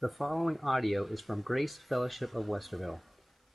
The following audio is from Grace Fellowship of Westerville.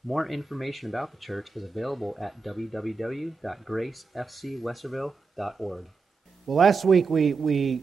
More information about the church is available at www.gracefcwesterville.org. Well, last week we, we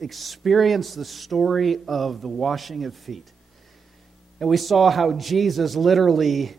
experienced the story of the washing of feet. And we saw how Jesus literally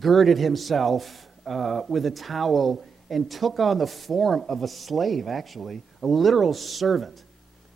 girded himself uh, with a towel and took on the form of a slave, actually, a literal servant.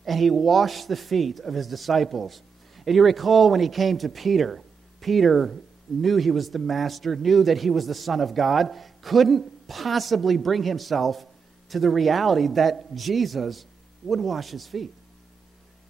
And he washed the feet of his disciples. And you recall when he came to Peter, Peter knew he was the master, knew that he was the Son of God, couldn't possibly bring himself to the reality that Jesus would wash his feet.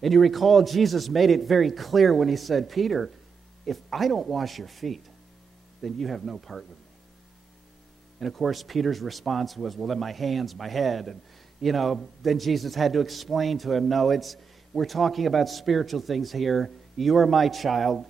And you recall Jesus made it very clear when he said, Peter, if I don't wash your feet, then you have no part with me. And of course, Peter's response was, Well, then my hands, my head. And, you know, then Jesus had to explain to him, No, it's, we're talking about spiritual things here. You are my child.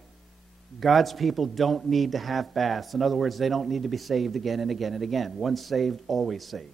God's people don't need to have baths. In other words, they don't need to be saved again and again and again. Once saved, always saved.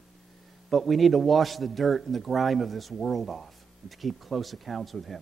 But we need to wash the dirt and the grime of this world off and to keep close accounts with Him.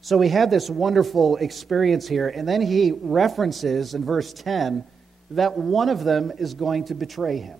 So we have this wonderful experience here, and then he references in verse 10 that one of them is going to betray him.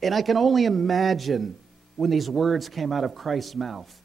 And I can only imagine when these words came out of Christ's mouth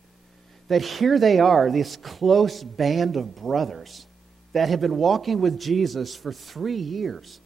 that here they are, this close band of brothers that have been walking with Jesus for three years.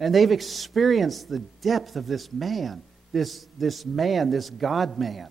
And they've experienced the depth of this man, this, this man, this God man.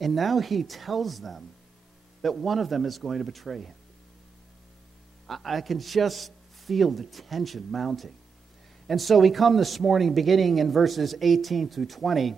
And now he tells them that one of them is going to betray him. I, I can just feel the tension mounting. And so we come this morning, beginning in verses 18 through 20,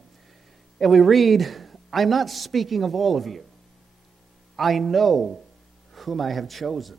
and we read, I'm not speaking of all of you. I know whom I have chosen.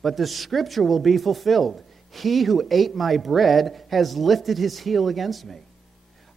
But the scripture will be fulfilled. He who ate my bread has lifted his heel against me.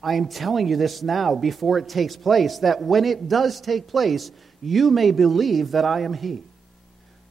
I am telling you this now before it takes place, that when it does take place, you may believe that I am he.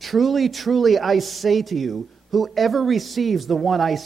Truly, truly, I say to you, whoever receives the one I,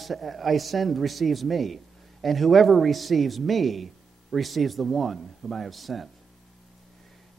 I send receives me, and whoever receives me receives the one whom I have sent.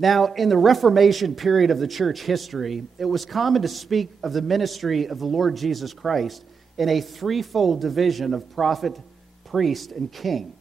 Now, in the Reformation period of the church history, it was common to speak of the ministry of the Lord Jesus Christ in a threefold division of prophet, priest, and king.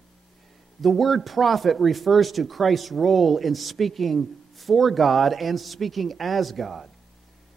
The word prophet refers to Christ's role in speaking for God and speaking as God.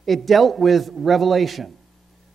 It dealt with revelation.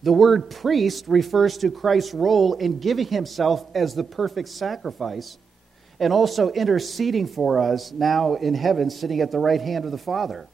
The word priest refers to Christ's role in giving himself as the perfect sacrifice and also interceding for us now in heaven, sitting at the right hand of the Father.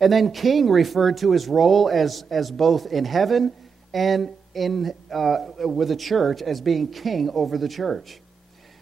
And then king referred to his role as, as both in heaven and in, uh, with the church as being king over the church.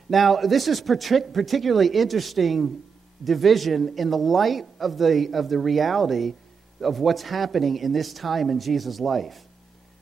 Now, this is partic- particularly interesting division in the light of the, of the reality of what's happening in this time in Jesus' life.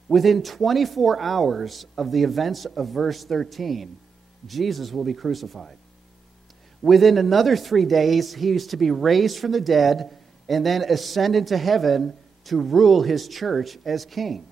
Within 24 hours of the events of verse 13, Jesus will be crucified. Within another three days, he is to be raised from the dead and then ascend into heaven to rule his church as king.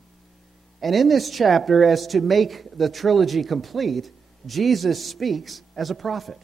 And in this chapter, as to make the trilogy complete, Jesus speaks as a prophet.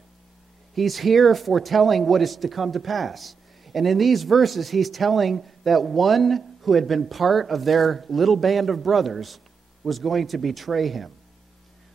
He's here foretelling what is to come to pass. And in these verses, he's telling that one who had been part of their little band of brothers was going to betray him.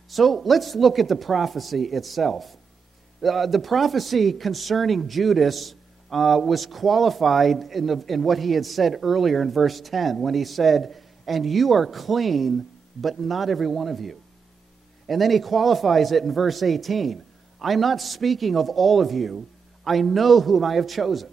So let's look at the prophecy itself. Uh, the prophecy concerning Judas uh, was qualified in, the, in what he had said earlier in verse 10 when he said, And you are clean, but not every one of you. And then he qualifies it in verse 18 I'm not speaking of all of you. I know whom I have chosen.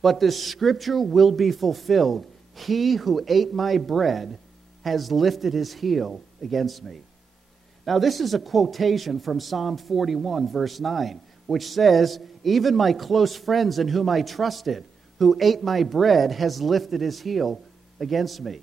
But this scripture will be fulfilled. He who ate my bread has lifted his heel against me. Now, this is a quotation from Psalm 41, verse 9, which says, Even my close friends in whom I trusted, who ate my bread, has lifted his heel against me.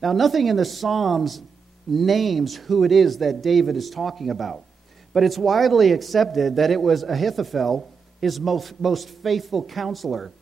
Now, nothing in the Psalms names who it is that David is talking about. But it's widely accepted that it was Ahithophel, his most, most faithful counselor,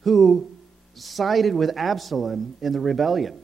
who sided with Absalom in the rebellion.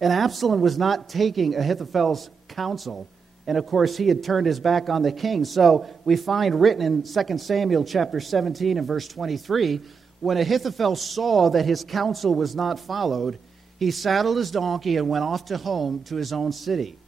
And Absalom was not taking Ahithophel's counsel. And of course, he had turned his back on the king. So we find written in 2 Samuel chapter 17 and verse 23 when Ahithophel saw that his counsel was not followed, he saddled his donkey and went off to home to his own city.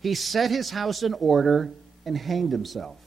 He set his house in order and hanged himself.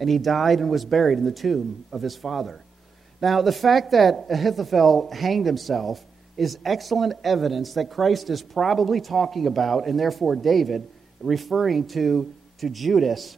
And he died and was buried in the tomb of his father. Now, the fact that Ahithophel hanged himself is excellent evidence that Christ is probably talking about, and therefore David, referring to, to Judas,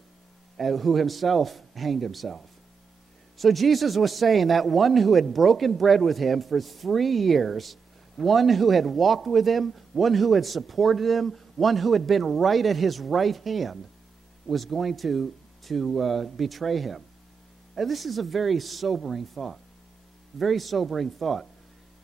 uh, who himself hanged himself. So Jesus was saying that one who had broken bread with him for three years, one who had walked with him, one who had supported him, one who had been right at his right hand, was going to, to uh, betray him. And this is a very sobering thought. Very sobering thought.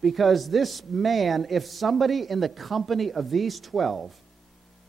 Because this man, if somebody in the company of these 12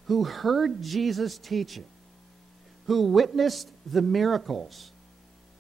who heard Jesus teaching, who witnessed the miracles,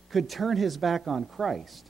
could turn his back on Christ,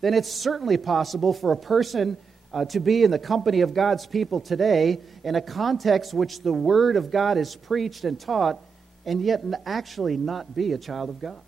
then it's certainly possible for a person uh, to be in the company of God's people today in a context which the Word of God is preached and taught, and yet actually not be a child of God.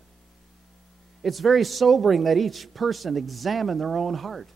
It's very sobering that each person examine their own heart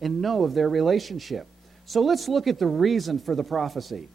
and know of their relationship. So let's look at the reason for the prophecy.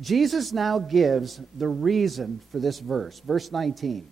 Jesus now gives the reason for this verse. Verse 19.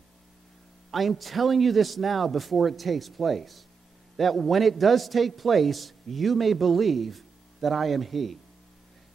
I am telling you this now before it takes place, that when it does take place, you may believe that I am He.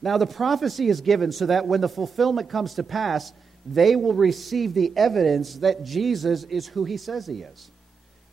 Now, the prophecy is given so that when the fulfillment comes to pass, they will receive the evidence that Jesus is who He says He is,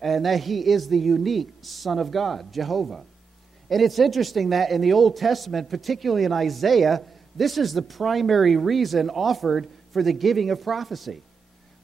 and that He is the unique Son of God, Jehovah. And it's interesting that in the Old Testament, particularly in Isaiah, this is the primary reason offered for the giving of prophecy.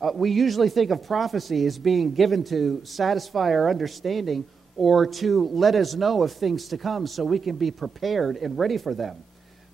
Uh, we usually think of prophecy as being given to satisfy our understanding or to let us know of things to come so we can be prepared and ready for them.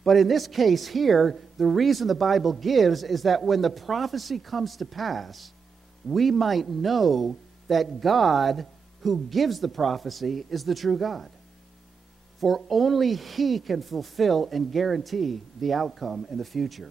But in this case here, the reason the Bible gives is that when the prophecy comes to pass, we might know that God, who gives the prophecy, is the true God for only He can fulfill and guarantee the outcome in the future.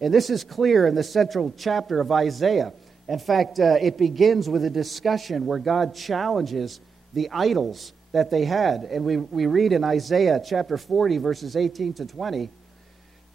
And this is clear in the central chapter of Isaiah. In fact, uh, it begins with a discussion where God challenges the idols that they had. And we, we read in Isaiah chapter 40, verses 18 to 20,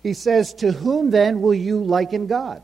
he says, To whom then will you liken God?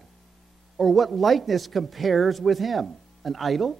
Or what likeness compares with him? An idol?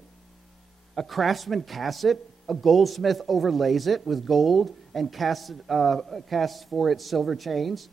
A craftsman casts it a goldsmith overlays it with gold and casts, uh, casts for it silver chains.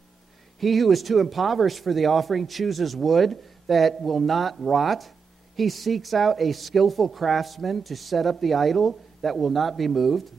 He who is too impoverished for the offering chooses wood that will not rot. He seeks out a skillful craftsman to set up the idol that will not be moved.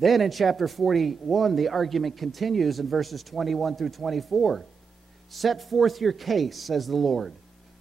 Then in chapter 41, the argument continues in verses 21 through 24. Set forth your case, says the Lord.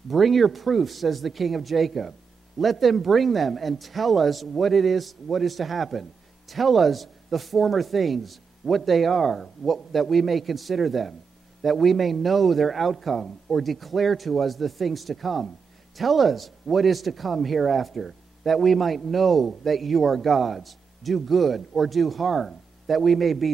Bring your proofs, says the King of Jacob. Let them bring them and tell us what it is what is to happen. Tell us the former things, what they are, what, that we may consider them, that we may know their outcome, or declare to us the things to come. Tell us what is to come hereafter, that we might know that you are gods. Do good or do harm, that we may be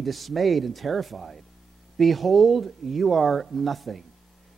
dismayed and terrified. Behold, you are nothing.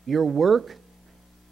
Your work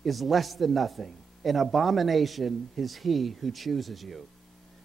is less than nothing an abomination is he who chooses you.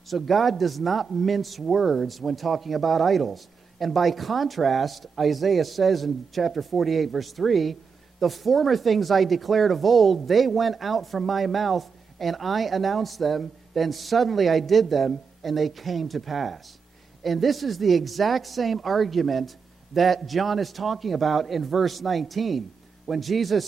So God does not mince words when talking about idols. And by contrast, Isaiah says in chapter 48, verse 3 The former things I declared of old, they went out from my mouth, and I announced them. Then suddenly I did them, and they came to pass. And this is the exact same argument that John is talking about in verse 19 when Jesus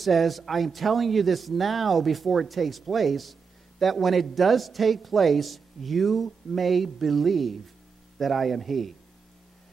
says, I am telling you this now before it takes place, that when it does take place, you may believe that I am He.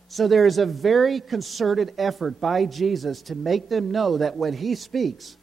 So there is a very concerted effort by Jesus to make them know that when He speaks,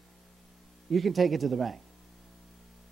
you can take it to the bank.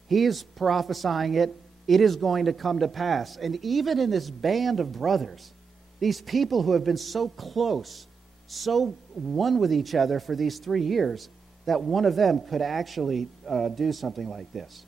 He is prophesying it, it is going to come to pass. And even in this band of brothers, these people who have been so close, so one with each other for these three years that one of them could actually uh, do something like this.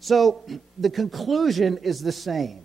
So the conclusion is the same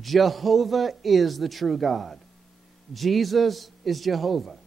Jehovah is the true God, Jesus is Jehovah.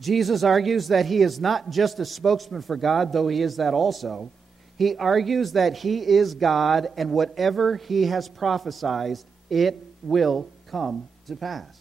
Jesus argues that he is not just a spokesman for God, though he is that also. He argues that he is God, and whatever he has prophesied, it will come to pass.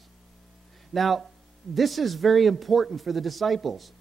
Now, this is very important for the disciples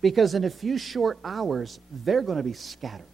because in a few short hours, they're going to be scattered.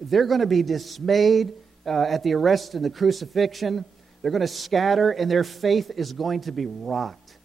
They're going to be dismayed uh, at the arrest and the crucifixion. They're going to scatter, and their faith is going to be rocked.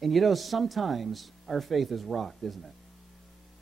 And you know, sometimes our faith is rocked, isn't it?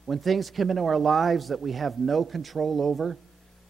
When things come into our lives that we have no control over.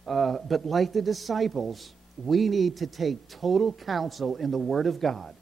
Uh, but like the disciples, we need to take total counsel in the Word of God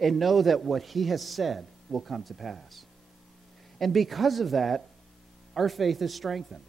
and know that what He has said will come to pass. And because of that, our faith is strengthened.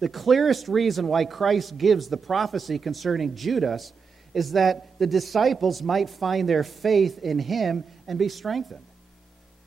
The clearest reason why Christ gives the prophecy concerning Judas is that the disciples might find their faith in him and be strengthened.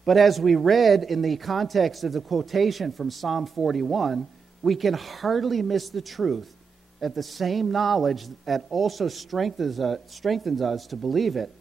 But as we read in the context of the quotation from Psalm 41, we can hardly miss the truth that the same knowledge that also strengthens us, strengthens us to believe it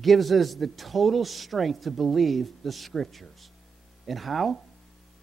gives us the total strength to believe the scriptures. And how?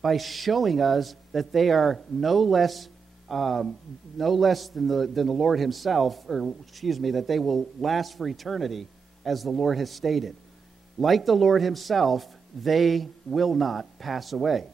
By showing us that they are no less, um, no less than the, than the Lord Himself, or excuse me, that they will last for eternity, as the Lord has stated. Like the Lord Himself, they will not pass away.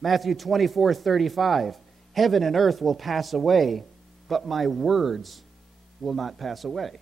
Matthew 24 35. Heaven and earth will pass away, but my words will not pass away.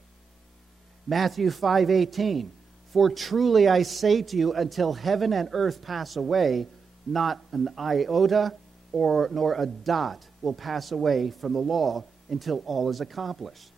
Matthew 5:18 For truly I say to you until heaven and earth pass away not an iota or nor a dot will pass away from the law until all is accomplished.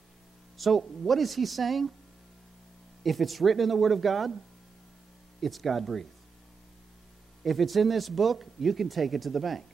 So what is he saying? If it's written in the word of God, it's God breathed. If it's in this book, you can take it to the bank.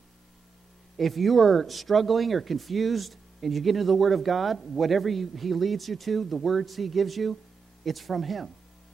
If you are struggling or confused and you get into the Word of God, whatever you, He leads you to, the words He gives you, it's from Him.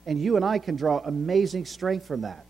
And you and I can draw amazing strength from that.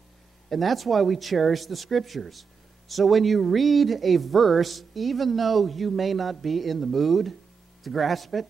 And that's why we cherish the Scriptures. So when you read a verse, even though you may not be in the mood to grasp it,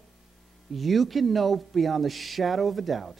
you can know beyond the shadow of a doubt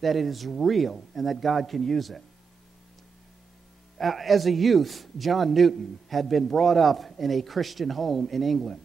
that it is real and that God can use it. Uh, as a youth, John Newton had been brought up in a Christian home in England.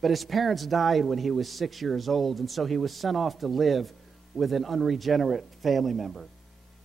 But his parents died when he was six years old, and so he was sent off to live with an unregenerate family member.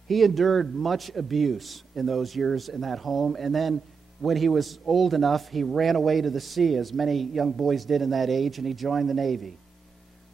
He endured much abuse in those years in that home, and then when he was old enough, he ran away to the sea, as many young boys did in that age, and he joined the Navy.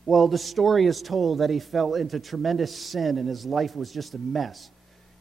Well, the story is told that he fell into tremendous sin and his life was just a mess.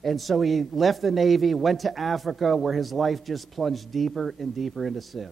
And so he left the Navy, went to Africa, where his life just plunged deeper and deeper into sin.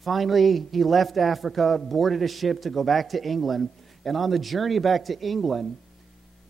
Finally, he left Africa, boarded a ship to go back to England, and on the journey back to England,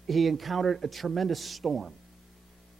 he encountered a tremendous storm.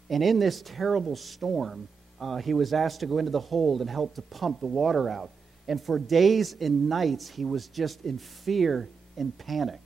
And in this terrible storm, uh, he was asked to go into the hold and help to pump the water out. And for days and nights, he was just in fear and panic.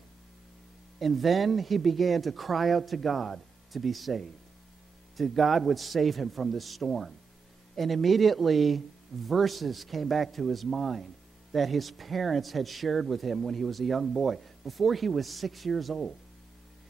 And then he began to cry out to God to be saved, to God would save him from this storm. And immediately, verses came back to his mind that his parents had shared with him when he was a young boy, before he was six years old.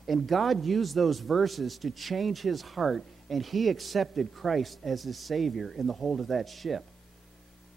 And God used those verses to change his heart, and he accepted Christ as his Savior in the hold of that ship.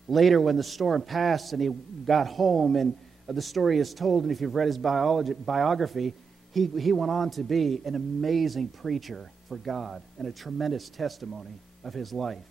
Later, when the storm passed and he got home, and the story is told, and if you've read his biology, biography, he, he went on to be an amazing preacher for God and a tremendous testimony of his life.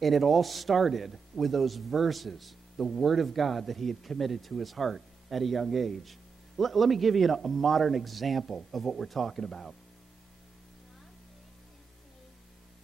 And it all started with those verses, the Word of God that he had committed to his heart at a young age. Let, let me give you a, a modern example of what we're talking about.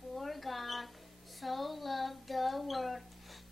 For God so loved the world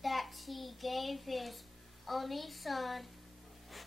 that he gave his only Son,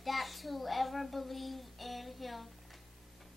that whoever believes in him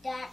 that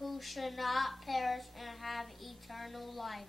who should not perish and have eternal life.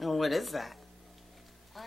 And what is that? Um,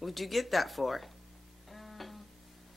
What'd you get that for? um,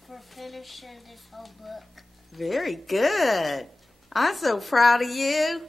for finishing this whole book. Very good. I'm so proud of you.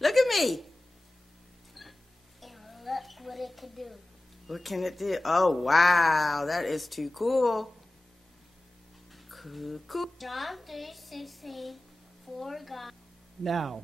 Look at me. And look what it could do. What can it do? Oh, wow. That is too cool. Cool, cool. John 3.16, for God Now,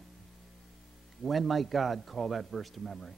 when might God call that verse to memory?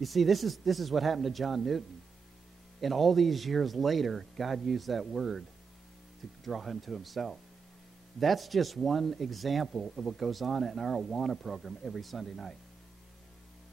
You see, this is, this is what happened to John Newton. And all these years later, God used that word to draw him to himself. That's just one example of what goes on in our Awana program every Sunday night,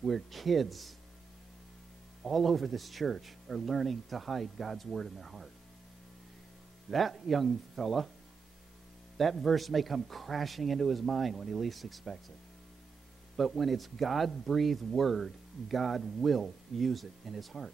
where kids all over this church are learning to hide God's word in their heart. That young fella, that verse may come crashing into his mind when he least expects it. But when it's God breathed word, God will use it in his heart.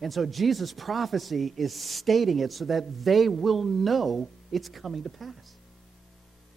And so Jesus' prophecy is stating it so that they will know it's coming to pass.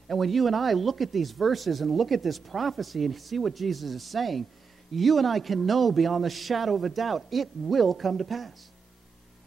And when you and I look at these verses and look at this prophecy and see what Jesus is saying, you and I can know beyond the shadow of a doubt it will come to pass.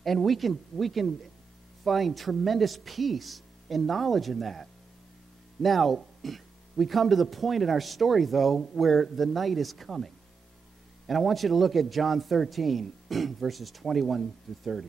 And we can, we can find tremendous peace and knowledge in that. Now, we come to the point in our story, though, where the night is coming. And I want you to look at John 13, verses 21 through 30.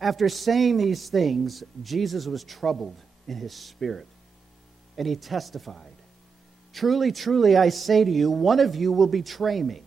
After saying these things, Jesus was troubled in his spirit, and he testified Truly, truly, I say to you, one of you will betray me.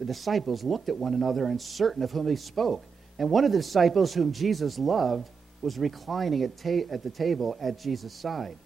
The disciples looked at one another, uncertain of whom he spoke. And one of the disciples whom Jesus loved was reclining at, ta- at the table at Jesus' side.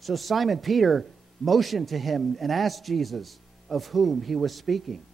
So Simon Peter motioned to him and asked Jesus of whom he was speaking.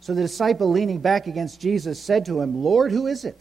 So the disciple, leaning back against Jesus, said to him, Lord, who is it?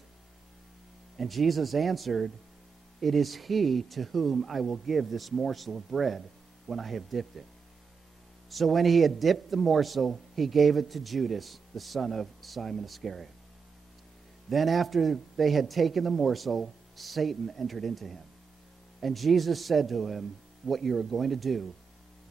And Jesus answered, It is he to whom I will give this morsel of bread when I have dipped it. So when he had dipped the morsel, he gave it to Judas, the son of Simon Iscariot. Then, after they had taken the morsel, Satan entered into him. And Jesus said to him, What you are going to do,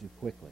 do quickly.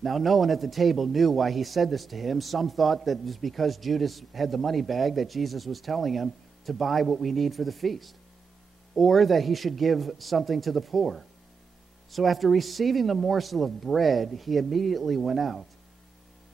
Now, no one at the table knew why he said this to him. Some thought that it was because Judas had the money bag that Jesus was telling him to buy what we need for the feast, or that he should give something to the poor. So after receiving the morsel of bread, he immediately went out,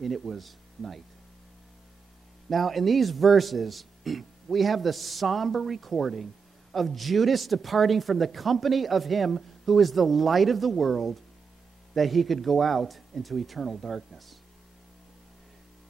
and it was night. Now, in these verses, we have the somber recording of Judas departing from the company of him who is the light of the world, that he could go out into eternal darkness.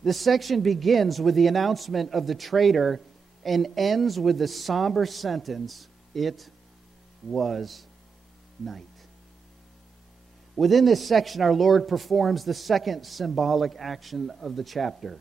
This section begins with the announcement of the traitor and ends with the somber sentence, It was night. Within this section, our Lord performs the second symbolic action of the chapter.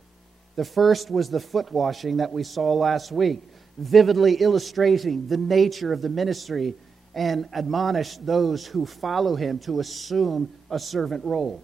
The first was the foot washing that we saw last week, vividly illustrating the nature of the ministry and admonish those who follow him to assume a servant role.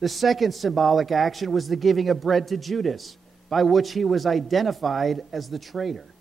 The second symbolic action was the giving of bread to Judas, by which he was identified as the traitor.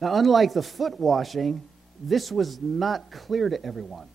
Now, unlike the foot washing, this was not clear to everyone.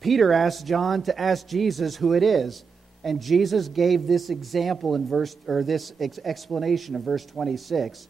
Peter asked John to ask Jesus who it is, and Jesus gave this example in verse or this explanation in verse 26.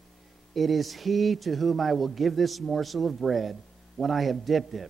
It is he to whom I will give this morsel of bread when I have dipped it.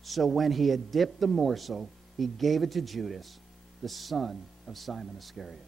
So when he had dipped the morsel, he gave it to Judas, the son of Simon Iscariot.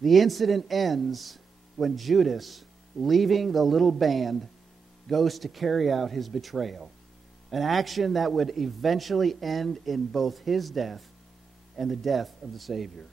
The incident ends when Judas, leaving the little band, goes to carry out his betrayal an action that would eventually end in both his death and the death of the Savior.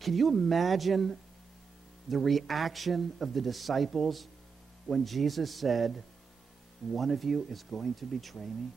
Can you imagine the reaction of the disciples when Jesus said, One of you is going to betray me?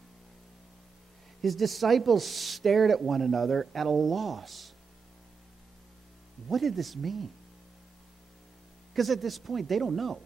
His disciples stared at one another at a loss. What did this mean? Because at this point, they don't know.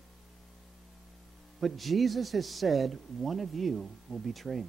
But Jesus has said, One of you will betray me.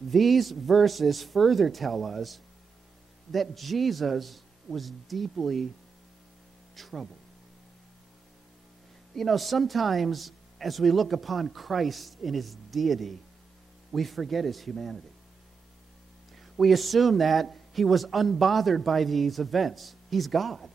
These verses further tell us that Jesus was deeply troubled. You know, sometimes as we look upon Christ in his deity, we forget his humanity. We assume that he was unbothered by these events. He's God,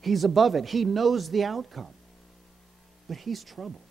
he's above it, he knows the outcome. But he's troubled.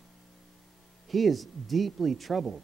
He is deeply troubled.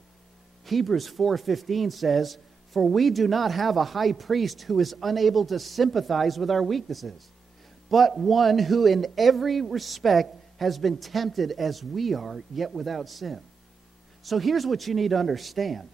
Hebrews 4:15 says, "For we do not have a high priest who is unable to sympathize with our weaknesses, but one who in every respect has been tempted as we are, yet without sin." So here's what you need to understand.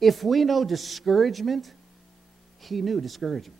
If we know discouragement, he knew discouragement.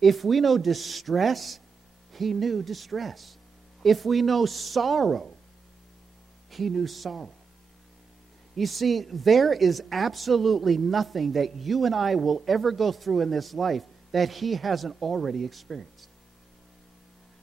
If we know distress, he knew distress. If we know sorrow, he knew sorrow. You see, there is absolutely nothing that you and I will ever go through in this life that he hasn't already experienced.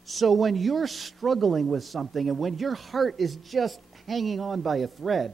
So when you're struggling with something and when your heart is just hanging on by a thread,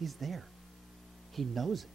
he's there. He knows it.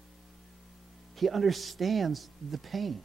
He understands the pain.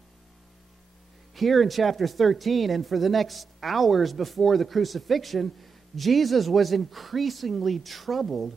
Here in chapter 13, and for the next hours before the crucifixion, Jesus was increasingly troubled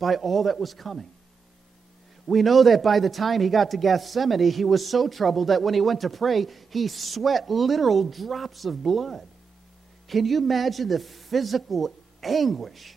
by all that was coming. We know that by the time he got to Gethsemane, he was so troubled that when he went to pray, he sweat literal drops of blood. Can you imagine the physical anguish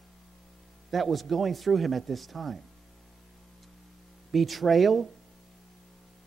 that was going through him at this time? Betrayal,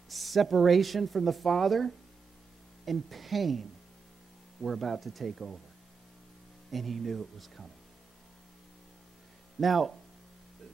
separation from the Father, and pain were about to take over. And he knew it was coming. Now,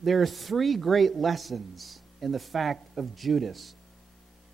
there are three great lessons in the fact of Judas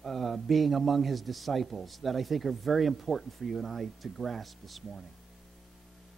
uh, being among his disciples that I think are very important for you and I to grasp this morning.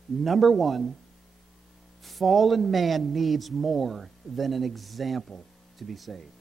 Number one, fallen man needs more than an example to be saved.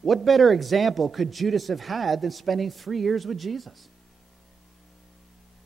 What better example could Judas have had than spending three years with Jesus?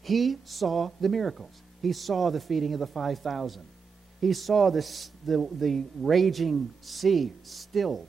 He saw the miracles. He saw the feeding of the 5,000. He saw the, the raging sea stilled.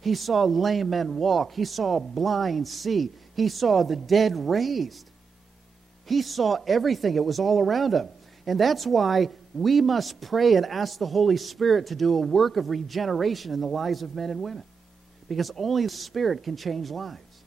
He saw lame men walk. He saw blind see. He saw the dead raised. He saw everything. It was all around him. And that's why we must pray and ask the Holy Spirit to do a work of regeneration in the lives of men and women. Because only the Spirit can change lives.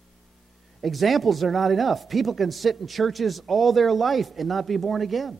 Examples are not enough. People can sit in churches all their life and not be born again.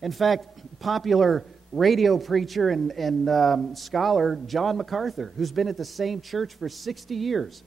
In fact, popular radio preacher and, and um, scholar John MacArthur, who's been at the same church for 60 years.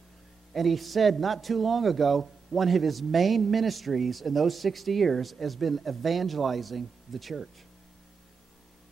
And he said not too long ago, one of his main ministries in those 60 years has been evangelizing the church.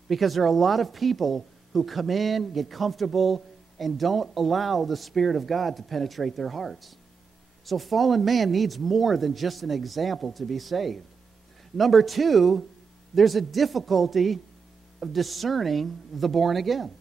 Because there are a lot of people who come in, get comfortable, and don't allow the Spirit of God to penetrate their hearts. So, fallen man needs more than just an example to be saved. Number two, there's a difficulty of discerning the born again.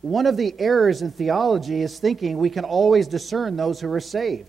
One of the errors in theology is thinking we can always discern those who are saved.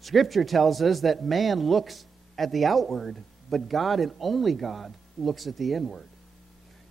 Scripture tells us that man looks at the outward, but God and only God looks at the inward.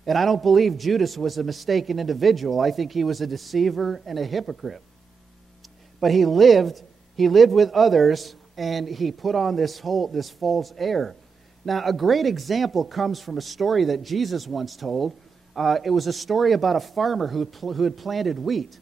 And I don't believe Judas was a mistaken individual. I think he was a deceiver and a hypocrite. But he lived, he lived with others and he put on this whole this false air. Now, a great example comes from a story that Jesus once told. Uh, it was a story about a farmer who, pl- who had planted wheat,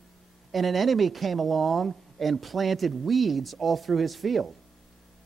and an enemy came along and planted weeds all through his field.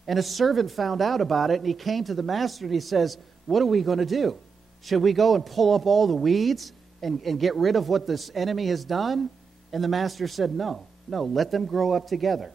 And a servant found out about it, and he came to the master and he says, What are we going to do? Should we go and pull up all the weeds and, and get rid of what this enemy has done? And the master said, No, no, let them grow up together.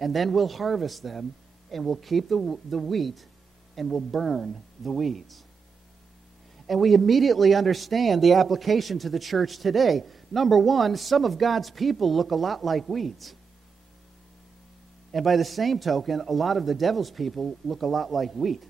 And then we'll harvest them, and we'll keep the, the wheat and we'll burn the weeds. And we immediately understand the application to the church today. Number one, some of God's people look a lot like weeds. And by the same token, a lot of the devil's people look a lot like wheat.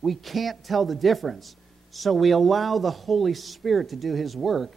We can't tell the difference. So we allow the Holy Spirit to do his work.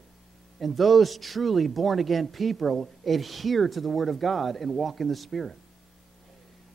And those truly born again people adhere to the Word of God and walk in the Spirit.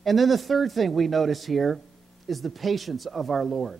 And then the third thing we notice here is the patience of our Lord.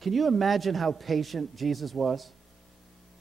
Can you imagine how patient Jesus was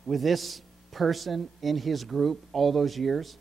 with this person in his group all those years?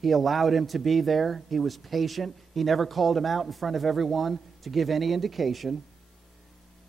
He allowed him to be there. He was patient. He never called him out in front of everyone to give any indication.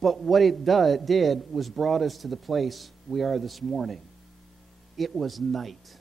But what it did was brought us to the place we are this morning. It was night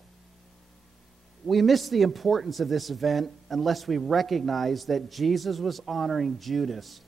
we miss the importance of this event unless we recognize that Jesus was honoring Judas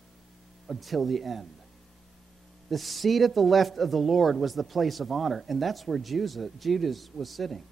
until the end. The seat at the left of the Lord was the place of honor, and that's where Judas was sitting.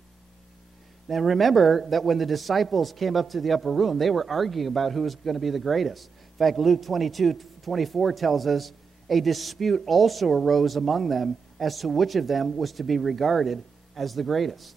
Now remember that when the disciples came up to the upper room, they were arguing about who was going to be the greatest. In fact, Luke 22 24 tells us a dispute also arose among them as to which of them was to be regarded as the greatest.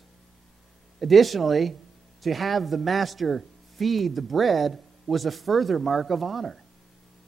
Additionally, to have the master feed the bread was a further mark of honor.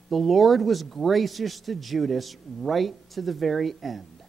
The Lord was gracious to Judas right to the very end,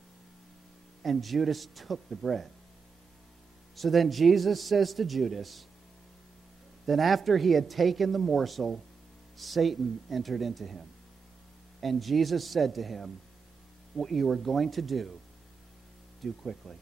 and Judas took the bread. So then Jesus says to Judas, Then after he had taken the morsel, Satan entered into him. And Jesus said to him, What you are going to do, do quickly.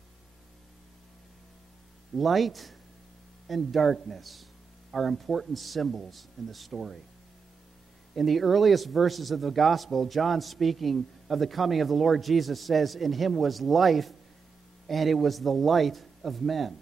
Light and darkness are important symbols in the story. In the earliest verses of the gospel, John, speaking of the coming of the Lord Jesus, says, In him was life, and it was the light of men.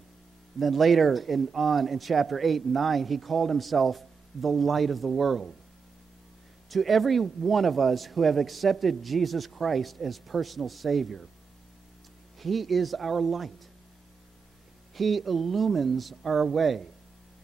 And then later in, on in chapter 8 and 9, he called himself the light of the world. To every one of us who have accepted Jesus Christ as personal Savior, he is our light. He illumines our way.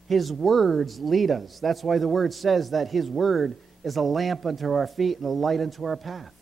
His words lead us. That's why the word says that His word is a lamp unto our feet and a light unto our path.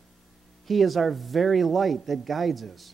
He is our very light that guides us.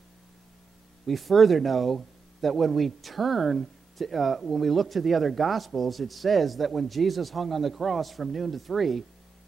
We further know that when we turn to, uh, when we look to the other gospels, it says that when Jesus hung on the cross from noon to three,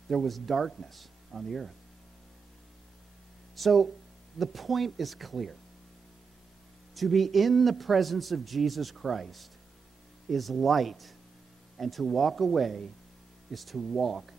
there was darkness on the earth. So the point is clear. To be in the presence of Jesus Christ is light, and to walk away is to walk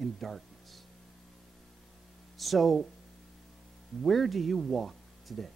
in darkness. So, where do you walk today?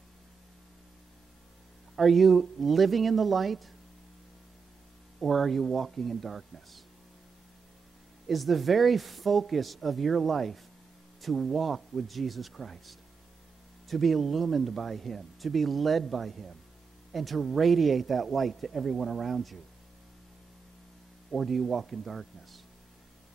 Are you living in the light or are you walking in darkness? Is the very focus of your life to walk with Jesus Christ, to be illumined by Him, to be led by Him, and to radiate that light to everyone around you? Or do you walk in darkness?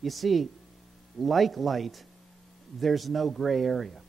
You see, like light, there's no gray area.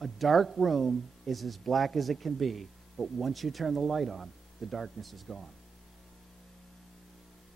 A dark room is as black as it can be, but once you turn the light on, the darkness is gone.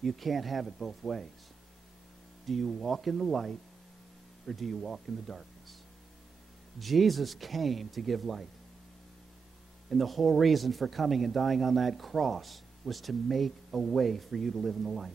You can't have it both ways. Do you walk in the light or do you walk in the darkness? Jesus came to give light. And the whole reason for coming and dying on that cross was to make a way for you to live in the light.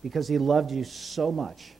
Because he loved you so much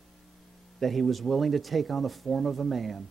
that he was willing to take on the form of a man,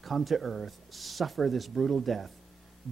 come to earth, suffer this brutal death,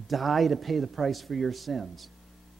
die to pay the price for your sins.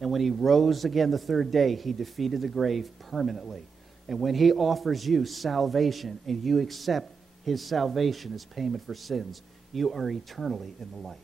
And when he rose again the third day, he defeated the grave permanently. And when he offers you salvation and you accept his salvation as payment for sins, you are eternally in the light.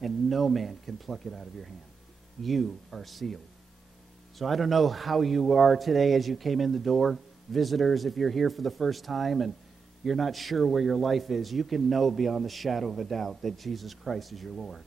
And no man can pluck it out of your hand. You are sealed. So I don't know how you are today as you came in the door visitors, if you're here for the first time and you're not sure where your life is, you can know beyond the shadow of a doubt that Jesus Christ is your Lord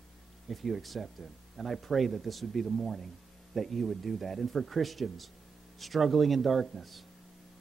if you accept Him. And I pray that this would be the morning that you would do that. And for Christians struggling in darkness,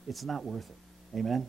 it's not worth it. Amen?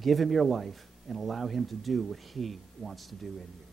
Give Him your life and allow Him to do what He wants to do in you.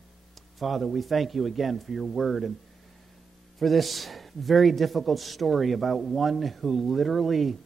Father, we thank you again for your word and for this very difficult story about one who literally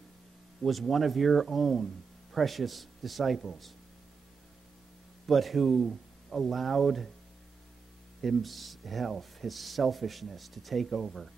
was one of your own precious disciples, but who allowed himself, his selfishness, to take over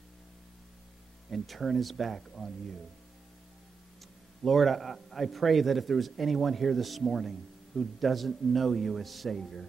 and turn his back on you. Lord, I, I pray that if there was anyone here this morning who doesn't know you as Savior,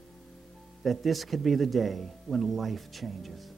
that this could be the day when life changes.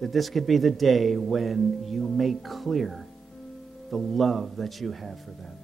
That this could be the day when you make clear the love that you have for them.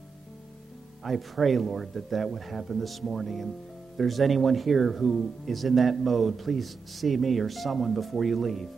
I pray, Lord, that that would happen this morning. And there's anyone here who is in that mode, please see me or someone before you leave,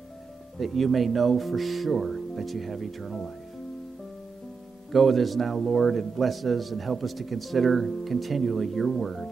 that you may know for sure that you have eternal life. Go with us now, Lord, and bless us and help us to consider continually your word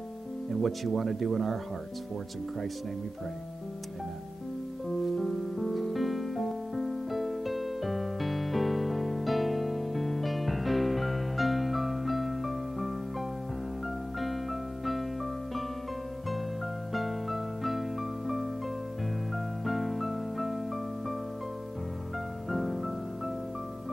and what you want to do in our hearts. For it's in Christ's name we pray.